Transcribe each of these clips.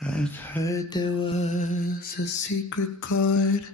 I've heard there was a secret chord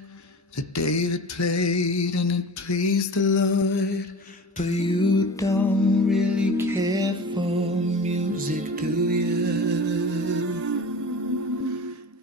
that David played and it pleased the Lord. But you don't really care for music, do you?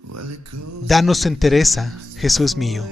Well, it Danos entereza, Jesús mío.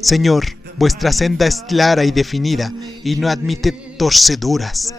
Señor, vuestra senda es clara y definida y no admite torceduras.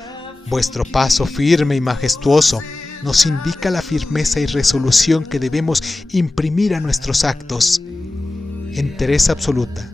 Vuestro paso firme y majestuoso nos indica la firmeza y resolución que debemos imprimir a nuestros actos. Entereza absoluta,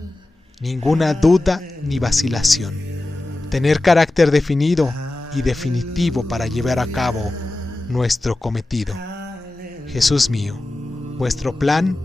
ninguna duda ni vacilación. Tener carácter definido y definitivo para llevar a cabo nuestro cometido. Jesús mío, vuestro plan,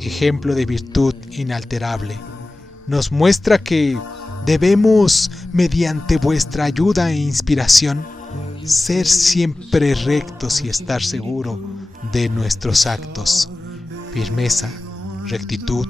ejemplo de virtud inalterable, nos muestra que debemos, mediante vuestra ayuda e inspiración, ser siempre rectos y estar seguro de nuestros actos. Firmeza, rectitud,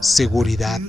seguridad,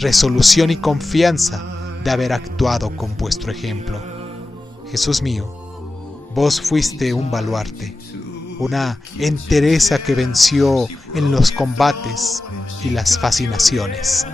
resolución y confianza de haber actuado con vuestro ejemplo. Jesús mío, vos fuiste un baluarte, una entereza que venció en los combates y las fascinaciones.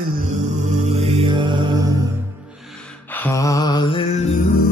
Hallelujah. Hallelujah.